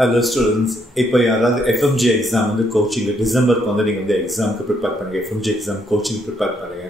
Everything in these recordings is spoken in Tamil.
ஹலோ ஸ்டூடெண்ட்ஸ் இப்போ யாராவது எஃப்எம்ஜி எக்ஸாம் வந்து கோச்சிங் டிசம்பருக்கு வந்து நீங்கள் வந்து எக்ஸாமுக்கு ப்ரிப்பேர் பண்ணுங்கள் எஃப்எம்ஜி எக்ஸாம் கோச்சிங் ப்ரிப்பேர் பண்ணுங்க.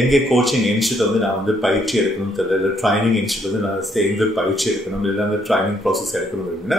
எங்கே கோச்சிங் இன்ஸ்டியூட் வந்து நான் வந்து பயிற்சி எடுக்கணும்னு தெரியல. இல்லை ட்ரைனிங் இன்ஸ்டியூட் வந்து நான் சேர்ந்து பயிற்சி எடுக்கணும். இல்லை வந்து ட்ரைனிங் ப்ராசஸ் எடுக்கணும் அப்படின்னா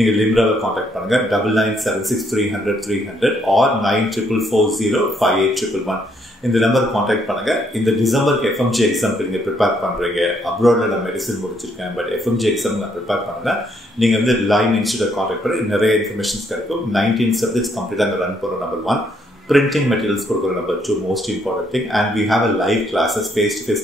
நீங்கள் லிம்ராவில் காண்டாக்ட் பண்ணுங்க. Double nine seven six three hundred three hundred or nine triple four zero five eight triple one இந்த நம்பர் காண்டாக்ட் பண்ணுங்க. இந்த டிசம்பருக்கு எஃப்எம்ஜி எக்ஸாம்க்கு நீங்க ப்ரிப்பேர் பண்றீங்க. அப்ராட்ல நான் மெடிசன் முடிச்சிருக்கேன். பட் எஃப்எம்ஜி எக்ஸாம் நான் ப்ரிப்பேர் பண்ணல. நீங்க வந்து லைன் இன்ஸ்டியூட் காண்டாக்ட் பண்ணி நிறைய இன்ஃபர்மேஷன்ஸ் கிடைக்கும். நைன்டீன் சப்ஜெக்ட்ஸ் கம்ப்ளீட்டாக ரன் பண்ணுற நம்பர் ஒன் printing materials கொடுக்குற number two most important thing. And we have a live classes face to face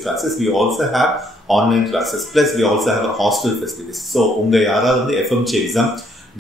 classes. We also have online classes. Plus we also have a hostel facilities. So உங்க யாராவது வந்து எஃப்எம்சி எக்ஸாம்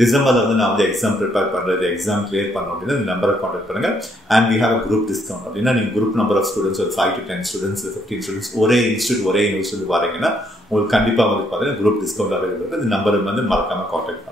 டிசம்பர்ல வந்து நான் வந்து எக்ஸாம் ப்ரிப்பேர் பண்றது எக்ஸாம் கிளியர் பண்ணணும் அப்படின்னா இந்த நம்பரை காண்டாக்ட் பண்ணுங்க. And we have a group discount அப்படின்னா நீங்க குரூப் நம்பர் ஆஃப் ஸ்டூடெண்ட்ஸ் ஒரு five to ten students fifteen students ஒரே இன்ஸ்டியூட் ஒரே யூனிவர்சிட்டி வரீங்கன்னா உங்களுக்கு கண்டிப்பா வந்து பாத்தீங்கன்னா குரூப் டிஸ்கவுண்ட் அவைலபிள் இந்த நம்பருக்கு வந்து மறக்காம காண்டாக்ட்